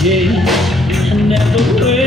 case I never will.